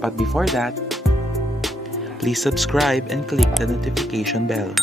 But before that, please subscribe and click the notification bell.